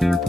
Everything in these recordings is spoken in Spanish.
Bueno,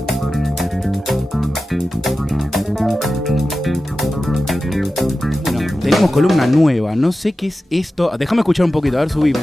tenemos columna nueva. No sé qué es esto. Déjame escuchar un poquito, a ver, subime.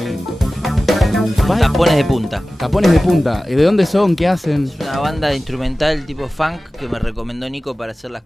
Tapones de punta. Tapones de punta. ¿Y ¿De dónde son? ¿Qué hacen? Es una banda instrumental tipo funk que me recomendó Nico para hacer las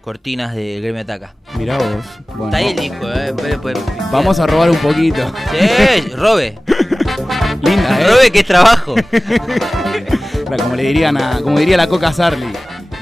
cortinas de Gremio Ataca. Mirá vos. Bueno, Está ahí el disco, eh. pero- pero- vamos a robar un poquito. Sí, robe. Linda, ¿eh? Robe que es trabajo. Como le dirían a, como diría la Coca Sarli.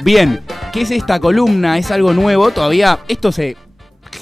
Bien, ¿qué es esta columna? Es algo nuevo. Todavía esto se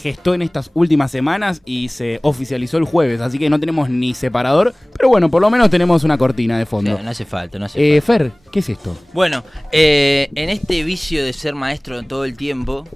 gestó en estas últimas semanas y se oficializó el jueves, así que no tenemos ni separador, pero bueno, por lo menos tenemos una cortina de fondo. No, no hace falta, no hace Eh, falta. Fer, ¿qué es esto? Bueno, eh, en este vicio de ser maestro todo el tiempo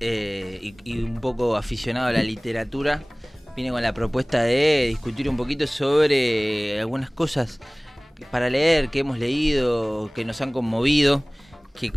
eh, y, y un poco aficionado a la literatura, vine con la propuesta de discutir un poquito sobre algunas cosas para leer que hemos leído, que nos han conmovido, que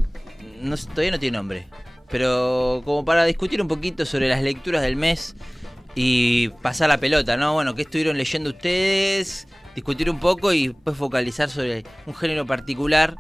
no, todavía no tiene nombre, pero como para discutir un poquito sobre las lecturas del mes y pasar la pelota, ¿no? Bueno, ¿qué estuvieron leyendo ustedes? Discutir un poco y después focalizar sobre un género particular,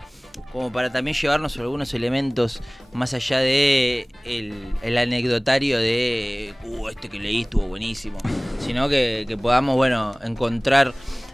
como para también llevarnos algunos elementos más allá de el, el anecdotario de, uh, este que leí estuvo buenísimo, sino que podamos, bueno, encontrar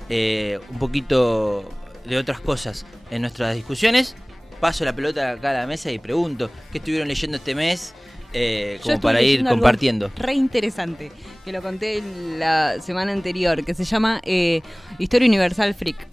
eh, un poquito de otras cosas en nuestras discusiones. Paso la pelota acá a la mesa y pregunto, ¿qué estuvieron leyendo este mes? Eh, como para ir compartiendo. Re interesante, que lo conté la semana anterior, que se llama eh, Historia Universal Freak,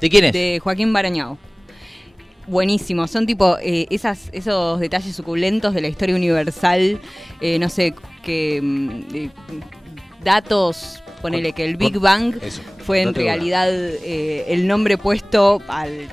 ¿De quién es? de Joaquín Barañao. Buenísimo, son tipo eh, esas, esos detalles suculentos de la historia universal, no sé, que mm, datos, ponele que el Big Bang Eso. fue en realidad eh, el nombre puesto al,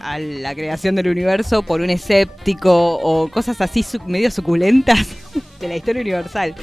a la creación del universo por un escéptico o cosas así su- medio suculentas de la historia universal.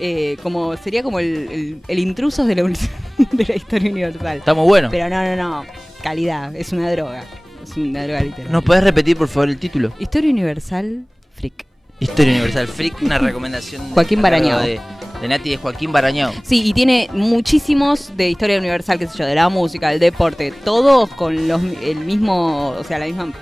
Eh, como sería como el, el, el intrusos de la, un- de la historia universal. Está muy bueno. Pero no, no, no. Calidad, es una droga. Es una droga literal. ¿Nos podés repetir por favor el título? Historia universal, freak. Historia Universal Freak, una recomendación de- Joaquín Barañao. de, de Nati de Joaquín Barañao. Sí, y tiene muchísimos de historia universal, qué sé yo, de la música, del deporte, todos con los, el mismo, o sea, la misma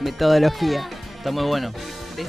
metodología. Está muy bueno.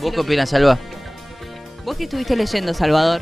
¿Vos qué opinas, Salva? ¿Vos qué estuviste leyendo, Salvador?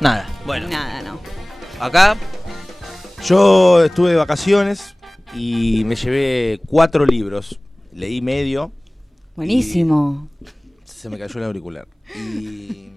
Nada. Bueno, Nada, no. acá Yo estuve de vacaciones y me llevé cuatro libros. Leí medio, Buenísimo. se me cayó el auricular. Y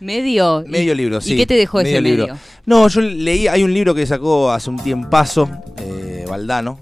Medio. medio libro, sí. ¿Y qué te dejó ese libro. medio? No, yo leí, hay un libro que sacó hace un tiempazo, eh, Valdano,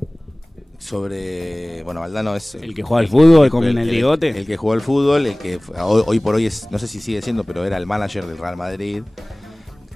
sobre, bueno, Valdano es... El que juega al fútbol con el bigote. El, que jugó al fútbol, el que hoy, hoy por hoy es, no sé si sigue siendo, pero era el manager del Real Madrid,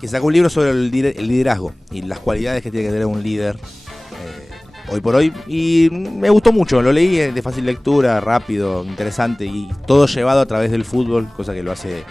que sacó un libro sobre el, el liderazgo y las cualidades que tiene que tener un líder eh, hoy por hoy. Y me gustó mucho, lo leí eh, de fácil lectura, rápido, interesante y todo llevado a través del fútbol, cosa que lo hace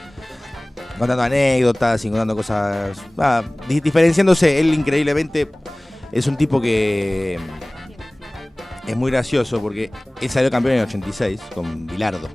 contando anécdotas y contando cosas, ah, di- diferenciándose. Él increíblemente es un tipo que es muy gracioso porque él salió campeón en el 86 con Bilardo.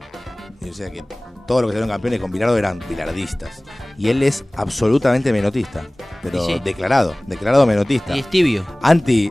Y, o sea que todos los que salieron campeones con Bilardo eran bilardistas. Y él es absolutamente menotista, pero sí. declarado, declarado menotista. y es tibio. Anti.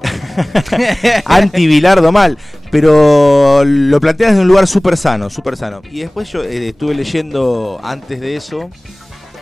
anti Bilardo mal. Pero lo plantea desde un lugar súper sano, súper sano. Y después yo eh, estuve leyendo antes de eso.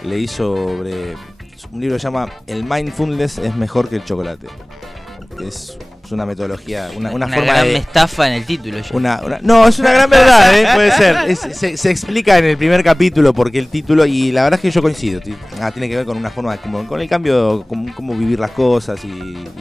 Leí sobre. Un libro que se llama El Mindfulness es mejor que el chocolate. Es, una metodología, una, una Una forma gran de. estafa en el título. ya. Una, una- no, es una gran verdad, ¿eh? puede ser. Es- se, se explica en el primer capítulo porque el título, y la verdad es que yo coincido, ah, tiene que ver con una forma, como, con el cambio, con cómo vivir las cosas y,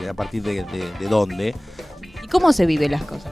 y a partir de, de- de dónde. ¿Y cómo se viven las cosas?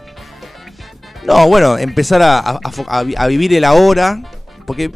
No, bueno, empezar a, a vivir el ahora, porque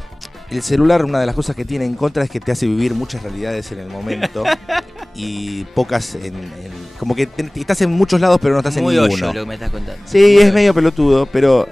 el celular, una de las cosas que tiene en contra es que te hace vivir muchas realidades en el momento y pocas en. en- como que te- estás en muchos lados, pero no estás Muy en hoyo ninguno. lo que me estás contando. Sí, Muy es hoyo. medio pelotudo, pero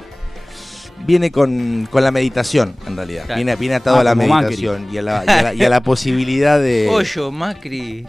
viene con, con la meditación, en realidad. Claro. Viene, viene atado Ah, a la como meditación y a la, y a la- y a la posibilidad de... Hoyo, Macri.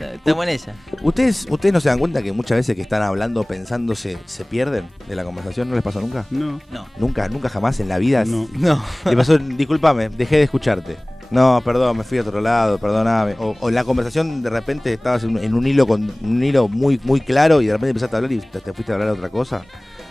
Está buena esa. ¿Ustedes, ¿Ustedes no se dan cuenta que muchas veces que están hablando, pensando, se, se pierden de la conversación? ¿No les pasó nunca? No. No. Nunca, nunca jamás en la vida. No. No. Le pasó, discúlpame, dejé de escucharte. No, perdón, me fui a otro lado, perdóname. O, o en la conversación de repente estabas en, un- en un hilo con un hilo muy muy claro y de repente empezaste a hablar y te, te fuiste a hablar de otra cosa.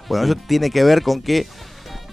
Bueno, eso tiene que ver con que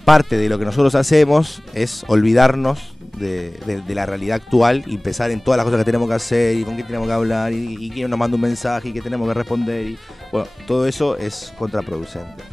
parte de lo que nosotros hacemos es olvidarnos de, de- de la realidad actual y pensar en todas las cosas que tenemos que hacer y con quién tenemos que hablar y, y quién nos manda un mensaje y qué tenemos que responder. Y, bueno, todo eso es contraproducente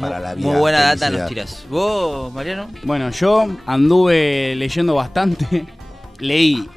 para la vida. Muy buena data nos tirás. ¿Vos, Mariano? Bueno, yo anduve leyendo bastante. Leí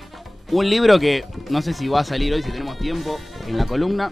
un libro que no sé si va a salir hoy, si tenemos tiempo, en la columna.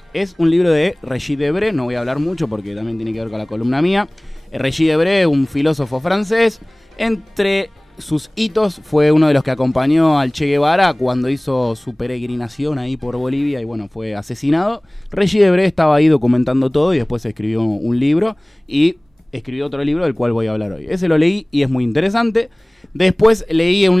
Es un libro de Regis Debré, no voy a hablar mucho porque también tiene que ver con la columna mía. Regis Debré, un filósofo francés, entre sus hitos fue uno de los que acompañó al Che Guevara cuando hizo su peregrinación ahí por Bolivia y bueno, fue asesinado. Regis Debré estaba ahí documentando todo y después escribió un libro y escribió otro libro del cual voy a hablar hoy. Ese lo leí y es muy interesante. Después leí un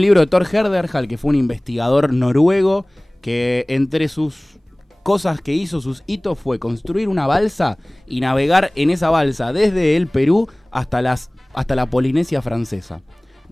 libro de Thor Heyerdahl, que fue un investigador noruego que entre sus cosas que hizo, sus hitos, fue construir una balsa y navegar en esa balsa desde el Perú hasta, las, hasta la Polinesia francesa.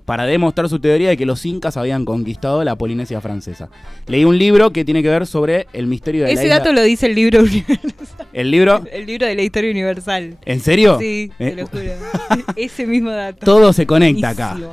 Para demostrar su teoría de que los incas habían conquistado la Polinesia francesa. Leí un libro que tiene que ver sobre el misterio de la Ese isla- dato lo dice el libro universal. El libro, El libro de la historia universal. ¿en serio? Sí, Eh, te lo juro. Ese mismo dato. Todo se conecta acá.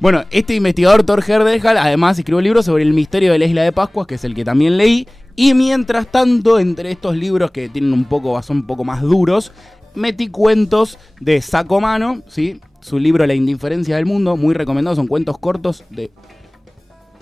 Bueno, este investigador Thor Heyerdahl además escribió un libro sobre el misterio de la isla de Pascua, que es el que también leí. Y mientras tanto, entre estos libros que tienen un poco, son un poco más duros, metí cuentos de Sacomano, ¿sí? Su libro La indiferencia del mundo, muy recomendado, son cuentos cortos de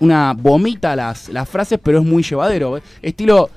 una vomita las, las frases, pero es muy llevadero. ¿eh? Estilo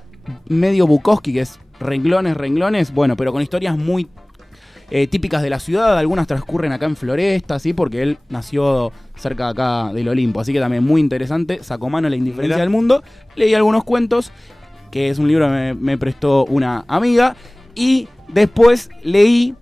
medio Bukowski, que es renglones, renglones, bueno, pero con historias muy eh, típicas de la ciudad, algunas transcurren acá en Floresta, ¿sí? porque él nació cerca de acá del Olimpo, así que también muy interesante, sacó mano la indiferencia del mundo, leí algunos cuentos, que es un libro que me, me prestó una amiga, y después leí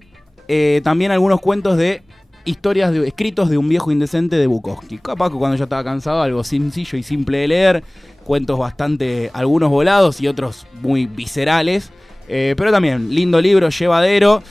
eh, también algunos cuentos de historias de, escritos de un viejo indecente de Bukowski. Capaz que cuando yo estaba cansado, algo sencillo y simple de leer, cuentos bastante, algunos volados y otros muy viscerales, eh, pero también lindo libro, llevadero.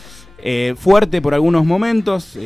eh, fuerte por algunos momentos,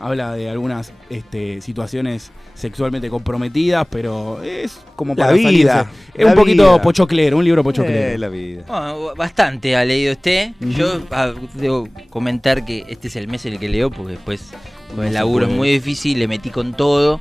habla de algunas este, situaciones sexualmente comprometidas, pero es como La para vida, salirse. Es la un poquito vida. pochoclero, un libro pochoclero. Eh, la vida. Bueno, bastante ha leído usted. Yo ah, debo comentar que este es el mes en el que leo, porque después No el laburo es muy difícil, le metí con todo.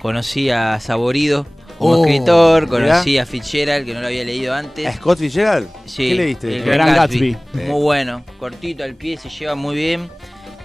Conocí a Saborido como Oh, escritor, conocí a Fitzgerald, que no lo había leído antes. ¿A Scott Fitzgerald? Sí, ¿Qué leíste? El Gran Gran Gatsby. Gatsby. Eh. Muy bueno, cortito al pie, se lleva muy bien.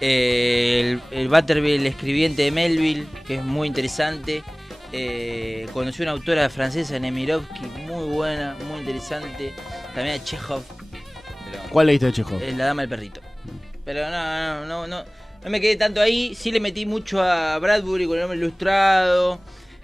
Eh, el, el Butterville, el escribiente de Melville, que es muy interesante. Eh, conocí una autora francesa, Nemirovsky, muy buena, muy interesante. También a Chekhov. pero ¿Cuál leíste de Chekhov? es la dama del perrito. Pero no, no, no, no, no me quedé tanto ahí. Sí le metí mucho a Bradbury con el hombre ilustrado.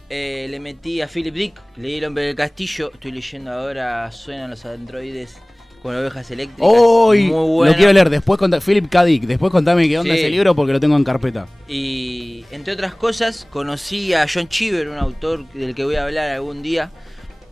Eh, le metí a Philip Dick, leí El hombre del castillo. Estoy leyendo ahora Suenan los androides con ovejas eléctricas. ¡Uy! Muy bueno. Lo quiero leer. Después conta- Philip K. Dick. Después contame qué onda Sí. ese libro porque lo tengo en carpeta. Y entre otras cosas, conocí a John Cheever, un autor del que voy a hablar algún día.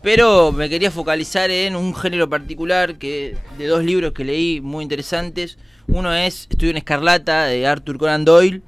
Pero me quería focalizar en un género particular que de dos libros que leí muy interesantes. Uno es Estudio en Escarlata de Arthur Conan Doyle,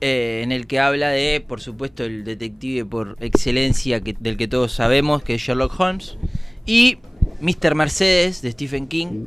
eh, en el que habla de, por supuesto, el detective por excelencia que, del que todos sabemos, que es Sherlock Holmes. Y Mr. Mercedes de Stephen King,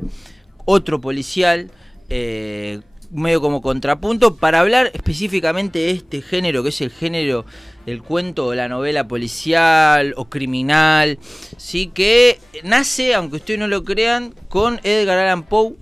otro policial, eh, medio como contrapunto, para hablar específicamente de este género, que es el género del cuento o la novela policial o criminal, sí que nace, aunque ustedes no lo crean, con Edgar Allan Poe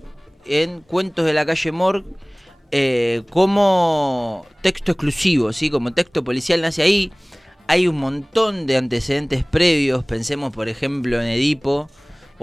en Cuentos de la calle Morgue eh, como texto exclusivo, ¿sí? como texto policial nace ahí. Hay un montón de antecedentes previos, pensemos por ejemplo en Edipo,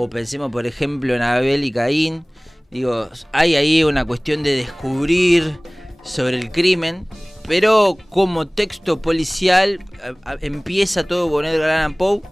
o pensemos por ejemplo en Abel y Caín. Digo, hay ahí una cuestión de descubrir sobre el crimen, pero como texto policial a- empieza todo con Edgar Poe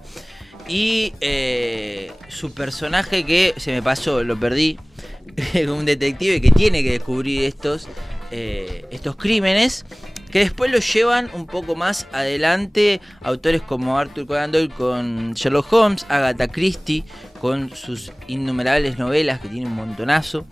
y eh, su personaje que se me pasó, lo perdí, un detective que tiene que descubrir estos, eh, estos crímenes que después los llevan un poco más adelante autores como Arthur Conan Doyle con Sherlock Holmes, Agatha Christie con sus innumerables novelas que tiene un montonazo.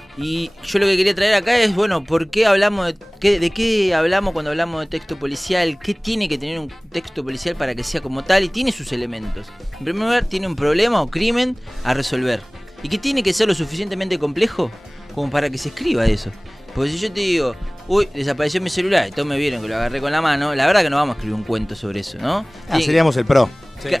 Y yo lo que quería traer acá es, bueno, ¿por qué hablamos de qué, de qué hablamos cuando hablamos de texto policial? ¿Qué tiene que tener un texto policial para que sea como tal? Y tiene sus elementos. En primer lugar, tiene un problema o crimen a resolver. ¿Y qué tiene que ser lo suficientemente complejo como para que se escriba eso. Porque si yo te digo, uy, desapareció mi celular y todos me vieron que lo agarré con la mano, la verdad que no vamos a escribir un cuento sobre eso, ¿no? Ah, seríamos el pro. Ca-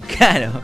Claro.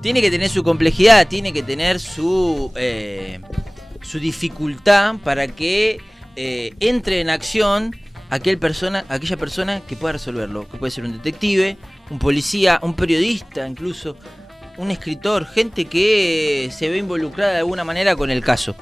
Tiene que tener su complejidad, tiene que tener su, eh, su dificultad para que eh, entre en acción aquel persona, aquella persona que pueda resolverlo. Que puede ser un detective, un policía, un periodista, incluso un escritor, gente que se ve involucrada de alguna manera con el caso.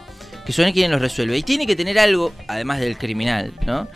Que son quienes los resuelve. Y tiene que tener algo, además del criminal, ¿no?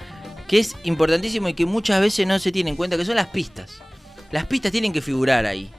Que es importantísimo y que muchas veces no se tiene en cuenta, que son las pistas. Las pistas tienen que figurar ahí.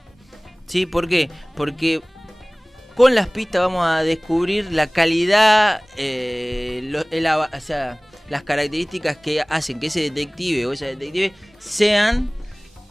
¿Sí? ¿Por qué? Porque con las pistas vamos a descubrir la calidad, eh, el o sea, las características que hacen que ese detective o esa detective sean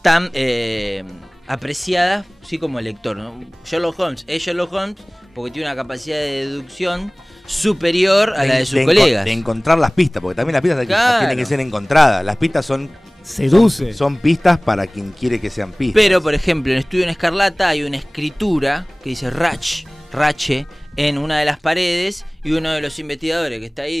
tan eh, apreciadas sí como lector. ¿no? Sherlock Holmes es Sherlock Holmes porque tiene una capacidad de deducción superior a la de sus colegas. de encontrar las pistas, porque también las pistas Claro. tienen que ser encontradas. Las pistas son, Seduce. son pistas para quien quiere que sean pistas. Pero, por ejemplo, en Estudio en Escarlata hay una escritura que dice Rach, Rache, en una de las paredes, y uno de los investigadores que está ahí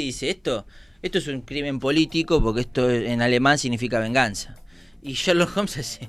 dice, esto, esto es un crimen político porque esto en alemán significa venganza. Y Sherlock Holmes dice,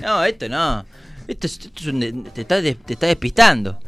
no, esto no, esto, es- esto es un de- te, está, des- te está despistando.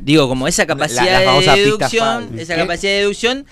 Digo, como esa capacidad la de deducción, esa capacidad de deducción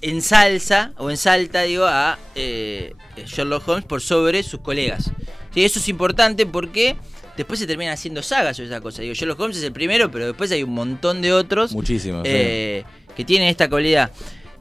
ensalza o ensalta, digo, a eh, Sherlock Holmes por sobre sus colegas. Sí, eso es importante porque después se terminan haciendo sagas o esa cosa. Digo, Sherlock Holmes es el primero, pero después hay un montón de otros Muchísimo. sí. eh, que tienen esta cualidad.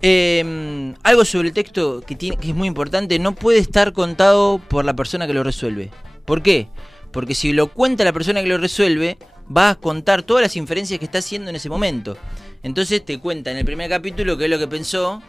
Eh, algo sobre el texto que, tiene, que es muy importante, no puede estar contado por la persona que lo resuelve. ¿Por qué? Porque si lo cuenta la persona que lo resuelve, va a contar todas las inferencias que está haciendo en ese momento. Entonces te cuenta en el primer capítulo qué es lo que pensó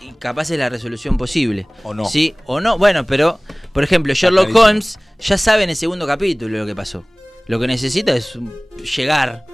y capaz es la resolución posible. O no. Sí, o no. Bueno, pero, por ejemplo, Sherlock. Holmes ya sabe en el segundo capítulo lo que pasó. Lo que necesita es llegar,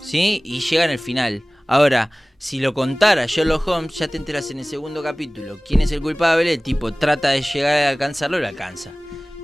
¿sí? Y llega en el final. Ahora, si lo contara Sherlock Holmes, ya te enteras en el segundo capítulo quién es el culpable, el tipo trata de llegar a alcanzarlo y lo alcanza.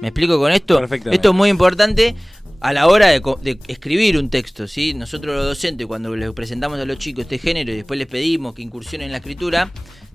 ¿Me explico con esto? Esto es muy importante a la hora de, escribir un texto, ¿sí? Nosotros los docentes, cuando les presentamos a los chicos este género y después les pedimos que incursionen en la escritura,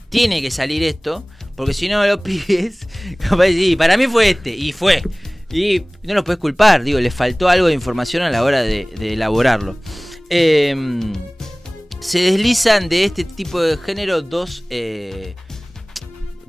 tiene que salir esto, porque si no los pibes, capaz de decir, para mí fue este, y fue. Y no los puedes culpar, digo, les faltó algo de información a la hora de, de elaborarlo. Em, se deslizan de este tipo de género dos, eh,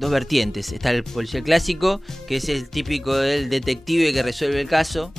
dos vertientes. Está el policial clásico, que es el típico del detective que resuelve el caso.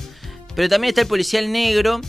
Pero también está el policial negro,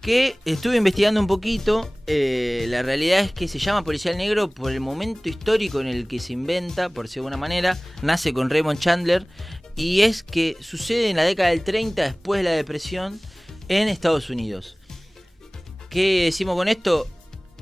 que estuve investigando un poquito. eh, la realidad es que se llama policial negro por el momento histórico en el que se inventa, por decirlo de alguna manera. Nace con Raymond Chandler. Y es que sucede en la década del 30, después de la depresión, en Estados Unidos. ¿Qué decimos con esto?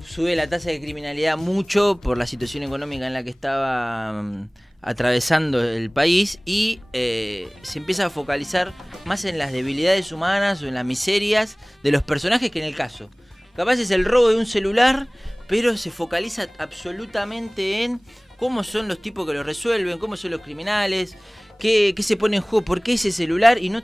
Sube la tasa de criminalidad mucho por la situación económica en la que estaba mm, atravesando el país y eh, se empieza a focalizar más en las debilidades humanas o en las miserias de los personajes que en el caso. Capaz es el robo de un celular, pero se focaliza absolutamente en cómo son los tipos que lo resuelven, cómo son los criminales, qué, qué se pone en juego, por qué ese celular y no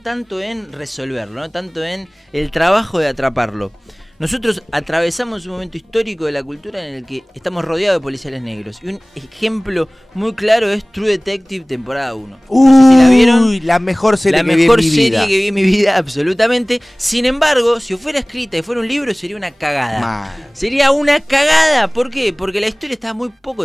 tanto en resolverlo, no tanto en el trabajo de atraparlo. Nosotros atravesamos un momento histórico de la cultura en el que estamos rodeados de policiales negros. Y un ejemplo muy claro es True Detective temporada 1. No sé si la vieron. Uy, la mejor serie la que mejor vi en mi serie vida. que vi en mi vida, absolutamente. Sin embargo, si fuera escrita y fuera un libro, sería una cagada. Mal. Sería una cagada. ¿Por qué? Porque la historia está muy poco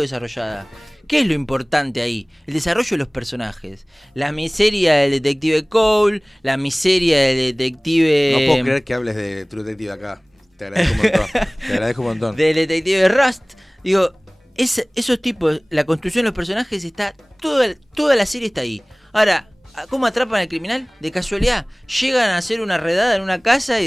desarrollada. ¿Qué es lo importante ahí? El desarrollo de los personajes. La miseria del detective Cole, la miseria del detective. No puedo creer que hables de True Detective acá. Te agradezco un montón. Te agradezco un montón. del detective Rust. Digo, es- esos tipos, la construcción de los personajes está. Toda, toda la serie está ahí. Ahora, ¿cómo atrapan al criminal? De casualidad. Llegan a hacer una redada en una casa y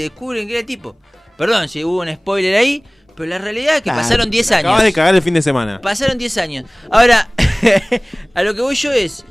descubren que era el tipo. Perdón si hubo un spoiler ahí, pero la realidad es que Ah, pasaron 10 años. Acabas de cagar el fin de semana. Pasaron 10 años. Ahora, a lo que voy yo es.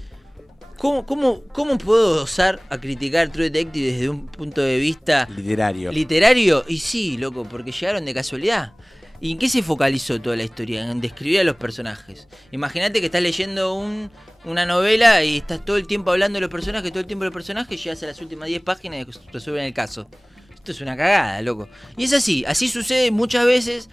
¿Cómo, cómo, ¿Cómo puedo osar a criticar True Detective desde un punto de vista Literario. literario? Y sí, loco, porque llegaron de casualidad. ¿Y en qué se focalizó toda la historia? En describir a los personajes. Imagínate que estás leyendo un- una novela y estás todo el tiempo hablando de los personajes, todo el tiempo de los personajes, llegas a las últimas 10 páginas y resuelven el caso. esto es una cagada, loco. Y es así, así sucede muchas veces.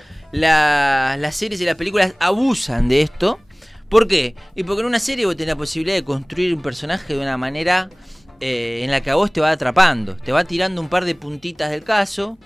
la- las series y las películas abusan de esto. ¿Por qué? Y porque en una serie vos tenés la posibilidad de construir un personaje de una manera eh, en la que a vos te va atrapando. Te va tirando un par de puntitas del caso,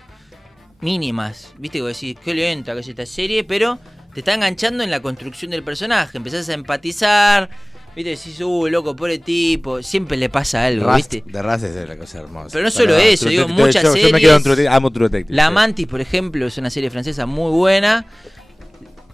mínimas. Viste que vos decís, qué lenta que es esta serie, pero te está enganchando en la construcción del personaje. Empezás a empatizar. Viste, decís, uh, loco, pobre tipo. Siempre le pasa algo, Rust, ¿viste? de Rust es una cosa hermosa. Pero no solo eso, digo, muchas yo, Yo me quedo en series- True- amo True Detective. La. Mantis, por ejemplo, es una serie francesa muy buena.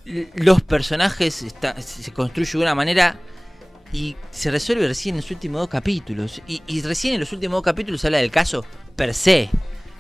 Los personajes está- se construyen de una manera y se resuelve recién en los últimos dos capítulos. Y, y recién en los últimos dos capítulos se habla del caso per se.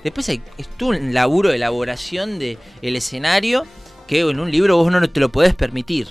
Después hay es todo un laburo de elaboración del escenario que en un libro vos no te lo podés permitir.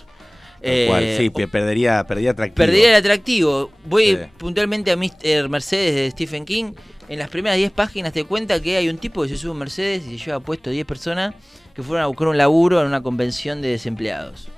Cual, Eh, sí, pe- perdería, perdería atractivo. Perdería el atractivo. Voy Sí. puntualmente a Mr. Mercedes de Stephen King. En las primeras 10 páginas te cuenta que hay un tipo que se sube a un Mercedes y se lleva puesto 10 personas que fueron a buscar un laburo en una convención de desempleados.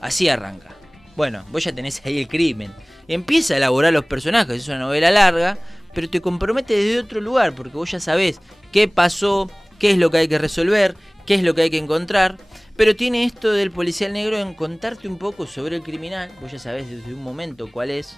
Así arranca. Bueno, vos ya tenés ahí el crimen. Empieza a elaborar los personajes, es una novela larga, pero te compromete desde otro lugar, porque vos ya sabés qué pasó, qué es lo que hay que resolver, qué es lo que hay que encontrar. Pero tiene esto del policial negro en contarte un poco sobre el criminal, vos ya sabés desde un momento cuál es.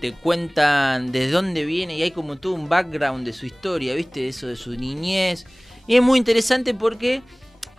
Te cuentan de dónde viene y hay como todo un background de su historia, ¿viste? Eso de su niñez. Y es muy interesante porque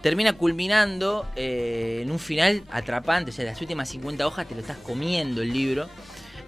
termina culminando eh, en un final atrapante. O sea, las últimas 50 hojas te lo estás comiendo el libro.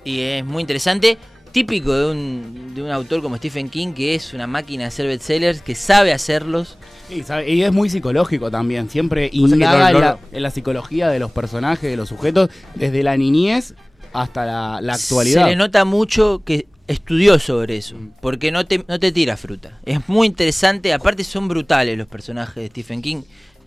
Y es muy interesante. Típico de un, de un autor como Stephen King, que es una máquina de hacer bestsellers, que sabe hacerlos. Y, sabe- y es muy psicológico también, siempre indaga la, en la psicología de los personajes, de los sujetos, desde la niñez hasta la, la actualidad. Se le nota mucho que estudió sobre eso, porque no te, no te tira fruta. Es muy interesante, aparte son brutales los personajes de Stephen King.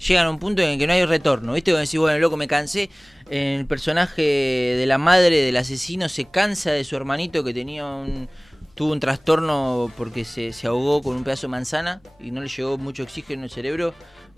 Llegan a un punto en el que no hay retorno, ¿viste? Cuando decís, bueno, loco, me cansé. El personaje de la madre del asesino se cansa de su hermanito que tenía un... Tuvo un trastorno porque se, se ahogó con un pedazo de manzana y no le llegó mucho oxígeno en el cerebro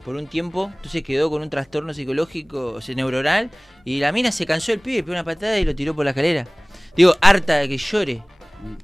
por un tiempo. Entonces quedó con un trastorno psicológico, o sea, neuronal. Y la mina se cansó del pibe, pegó una patada y lo tiró por la escalera. Digo, harta de que llore.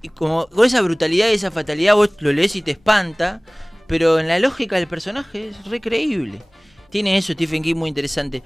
Y como con esa brutalidad y esa fatalidad vos lo lees y te espanta, pero en la lógica del personaje es recreíble. Tiene eso Stephen King muy interesante.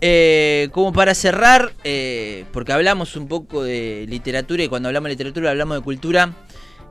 Eh, como para cerrar, eh, porque hablamos un poco de literatura y cuando hablamos de literatura hablamos de cultura.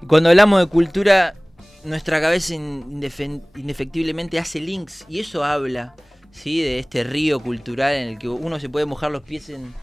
Y cuando hablamos de cultura, nuestra cabeza indefectiblemente hace links y eso habla ¿sí? de este río cultural en el que uno se puede mojar los pies en,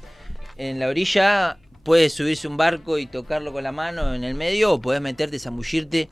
en la orilla, puedes subirse un barco y tocarlo con la mano en el medio, o podés meterte, zambullirte.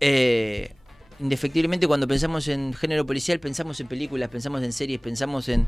Eh, indefectiblemente cuando pensamos en género policial, pensamos en películas, pensamos en series, pensamos en,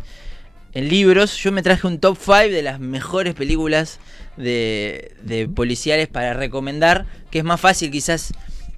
en libros. Yo me traje un top 5 de las mejores películas de, de policiales para recomendar, que es más fácil quizás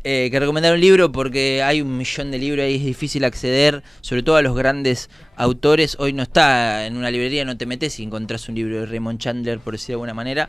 eh, que recomendar un libro porque hay un millón de libros y es difícil acceder, sobre todo a los grandes autores. Hoy no está en una librería, no te metes y encontrás un libro de Raymond Chandler, por decir de alguna manera.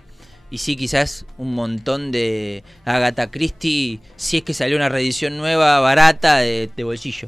Y sí, quizás un montón de Agatha Christie, si es que salió una reedición nueva, barata, de, de bolsillo.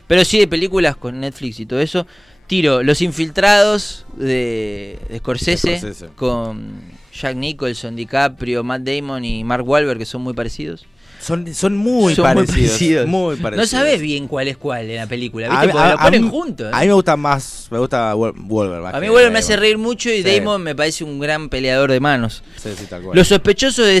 Pero sí de películas con Netflix y todo eso. Tiro Los Infiltrados de, de Scorsese, Scorsese. con Jack Nicholson, DiCaprio, Matt Damon y Mark Wahlberg, que son muy parecidos. Son, son muy Son muy parecidos. parecidos. No parecidos. sabes bien cuál es cuál en la película, ¿viste? A mí- Porque a- lo a ponen mí- juntos. ¿eh? A mí me gusta más, me gusta Wol- Wolver. más A mí Wahlberg me hace reír mucho y Sí. Damon me parece un gran peleador de manos. Sí, sí, tal cual. Los sospechosos de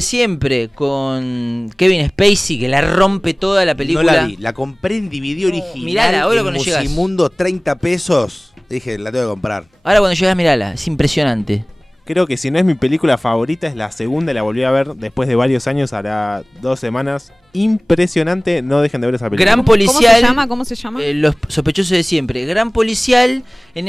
siempre con Kevin Spacey que la rompe toda la película. No la vi, la compré en DVD original. mirala, ahora cuando llegas. Musimundo, 30 pesos. Dije, la tengo que comprar. Ahora cuando llegas mirala, es impresionante. Creo que si no es mi película favorita, es la segunda, la volví a ver después de varios años, hará dos semanas. Impresionante, no dejen de ver esa película. Gran ¿Cómo se policial. llama? ¿Cómo se llama? Eh, los sospechosos de siempre. Gran policial en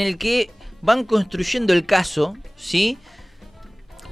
el que van construyendo el caso, ¿sí?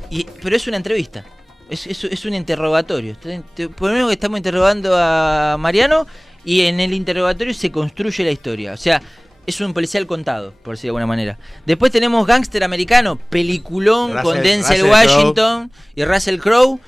Y, pero es una entrevista. Es, es- es un interrogatorio. Te- te- Por lo menos que estamos interrogando a Mariano y en el interrogatorio se construye la historia. O sea, es un policial contado, por decir de alguna manera. Después tenemos Gangster Americano, peliculón con Denzel Russell Washington y Russell Crowe.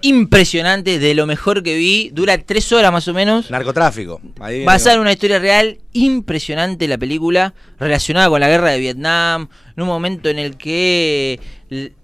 Impresionante, de lo mejor que vi. Dura tres horas más o menos. Narcotráfico. Ahí Basada en una historia real, impresionante la película, relacionada con la guerra de Vietnam, en un momento en el que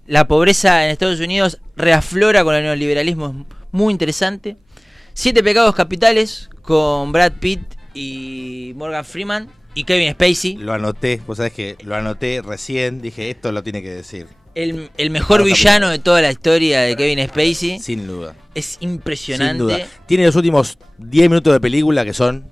la pobreza en Estados Unidos reaflora con el neoliberalismo, es muy interesante. Siete pecados capitales con Brad Pitt y Morgan Freeman y Kevin Spacey. Lo anoté, vos sabés que lo anoté recién, dije, esto lo tiene que decir. El, el mejor villano de toda la historia de Kevin Spacey. Sin duda. Es Sin duda. impresionante. Tiene los últimos 10 minutos de película que son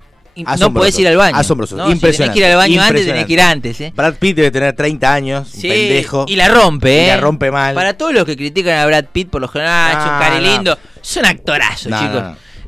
No podés ir al baño. Asombrosos. No, si tenés Impresionante. que ir al baño antes, tenés Impresionante. que ir antes, ¿eh? Brad Pitt debe tener 30 años, un Sí, pendejo. Y la rompe, ¿eh? Y la rompe mal. Para todos los que critican a Brad Pitt, por lo general, es un No, cari no. lindo. Es un actorazo, No, chicos.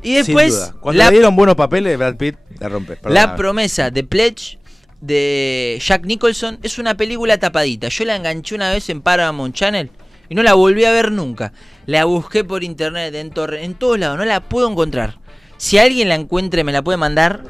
Y después, Sin duda. Cuando la, le dieron buenos papeles, Brad Pitt la rompe. la promesa de Pledge de Jack Nicholson es una película tapadita. Yo la enganché una vez en Paramount Channel y no la volví a ver nunca. La busqué por internet, en torre, en todos lados, no la puedo encontrar. Si alguien la encuentre, me la puede mandar,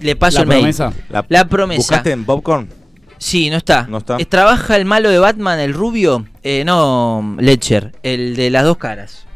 le paso La el mail. promesa. La promesa. ¿Buscaste en Popcorn? Sí, no está. No está. Eh, trabaja el malo de Batman, el rubio. Eh, no, Ledger, el de las dos caras.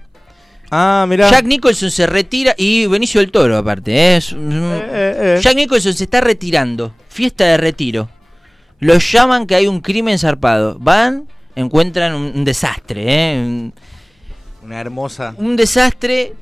Ah, mirá. Jack Nicholson se retira y Benicio del Toro, aparte. ¿eh? Es Eh, eh. Jack Nicholson se está retirando. Fiesta de retiro. Los llaman que hay un crimen zarpado. Van, encuentran un, un desastre. ¿eh? Un, Una hermosa. un desastre.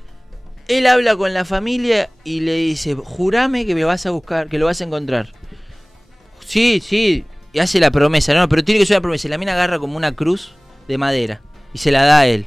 Él habla con la familia y le dice, jurame que me vas a buscar, que lo vas a encontrar. Sí, sí. Y hace la promesa, no, pero tiene que ser una promesa. La mina agarra como una cruz de madera y se la da a él.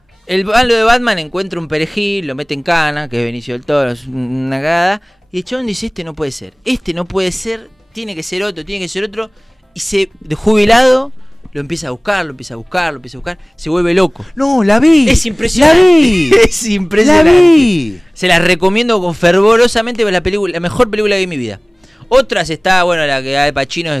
El malo de Batman encuentra un perejil, lo mete en cana, que es Benicio del Toro, es una cagada. Y el chabón dice, este no puede ser, este no puede ser, tiene que ser otro, tiene que ser otro. Y se, de jubilado, lo empieza a buscar, lo empieza a buscar, lo empieza a buscar, se vuelve loco. No, la vi. Es impresionante. La vi. es impresionante. La vi. Se la recomiendo con fervorosamente, la película, la mejor película que vi en mi vida. Otras está, bueno, la que hay Pacino es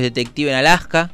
detective en Alaska.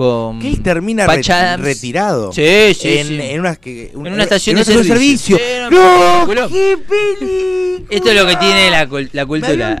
Con ¿Qué termina Patch re- Adams. retirado? Sí, sí, en, sí. en unas que- En una estación en de una servicio. Sí, servicio. no, ¡No! ¡Qué película! Esto es lo que tiene la, la cultura.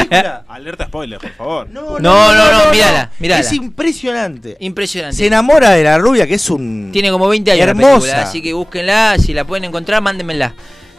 esta. Alerta spoiler, por favor. No, No, no, no, mírala, mírala. Es impresionante. Impresionante. Se enamora de la rubia, que es un. Tiene como 20 años la Hermosa. película, así que búsquenla, si la pueden encontrar, mándenmela.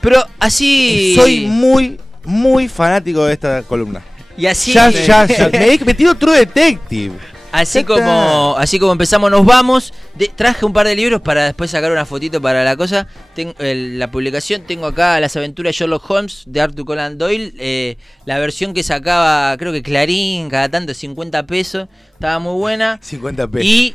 Pero así... Soy muy, muy fanático de esta columna. Y así... Ya, ya, ya. Me he metido True Detective. Así como, así como empezamos, nos vamos. De- traje un par de libros para después sacar una fotito para la cosa. El- la publicación. Tengo acá Las aventuras de Sherlock Holmes de Arthur Conan Doyle. eh, la versión que sacaba, creo que Clarín, cada tanto 50 pesos. Estaba muy buena. 50 pesos. Y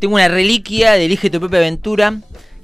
tengo una reliquia de Elige tu propia aventura.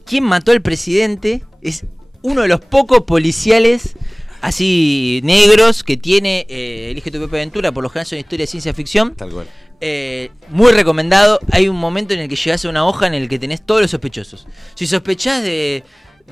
¿Quién mató al presidente? Es uno de los pocos policiales así negros que tiene eh, Elige tu propia aventura. Por lo general son historias de ciencia ficción. Tal cual. Eh, muy recomendado. Hay un momento en el que llegas a una hoja en el que tenés todos los sospechosos. Si sospechás de,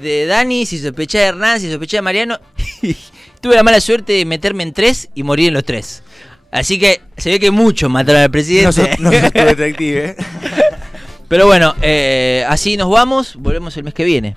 de Dani, si sospechás de Hernán, si sospechás de Mariano. tuve la mala suerte de meterme en tres y morir en los tres. Así que se ve que muchos mataron al No presidente. sos, no sos True Detective, ¿eh? Pero bueno, eh, así nos vamos. Volvemos el mes que viene.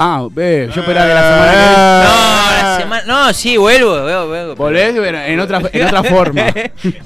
Ah, ve, yo esperaba que la semana que No, Ah. la semana. No, sí, vuelvo. vuelvo, vuelvo. viene. Volvés, pero en otra, en otra forma.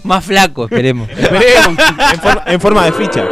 Más flaco, esperemos. Esperemos. En, forma- en forma de ficha.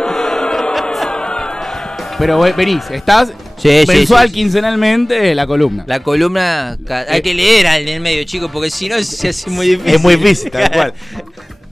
Pero ve- venís, estás Sí, sí, mensual, sí, sí. quincenalmente la columna. La columna. ca- Hay que leer en el medio, chicos, porque si no se hace muy difícil. Es muy difícil, tal cual.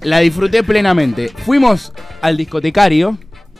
La disfruté plenamente. Fuimos al discotecario,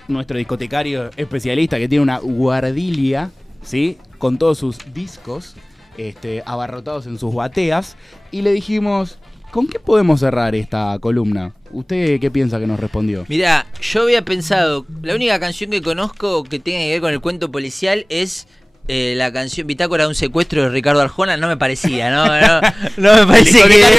nuestro discotecario especialista que tiene una guardilia, ¿sí? Con todos sus discos este, abarrotados en sus bateas. Y le dijimos, ¿con qué podemos cerrar esta columna? ¿Usted qué piensa que nos respondió? Mirá, yo había pensado, la única canción que conozco que tenga que ver con el cuento policial es eh, la canción Bitácora de un secuestro de Ricardo Arjona. No me parecía, no, no, no me El parece discotecario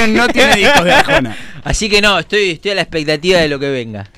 que... no tiene discos de Arjona. Así que no, estoy, estoy a la expectativa de lo que venga.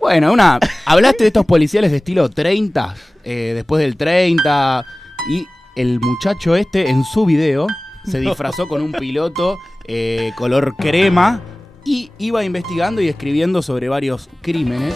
Bueno, una, hablaste de estos policiales de estilo 30, eh, después del 30, y el muchacho este en su video se disfrazó con un piloto eh, color crema y iba investigando y escribiendo sobre varios crímenes.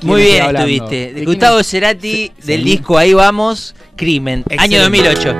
¿Quién Muy bien estuviste. ¿De quién Gustavo es? Cerati Sí, del sí. disco Ahí Vamos, Crimen, año Excelente. 2008.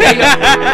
Ahí lo,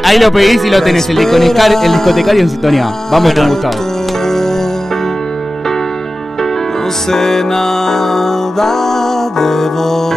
ahí lo pedís y lo tenés, el discotecario, el discotecario en sintonía. Vamos con Gustavo. No sé nada de vos.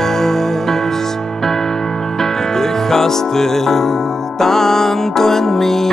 Dejaste tanto en mí.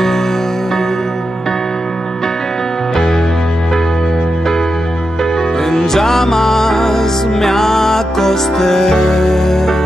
En llamas me acosté.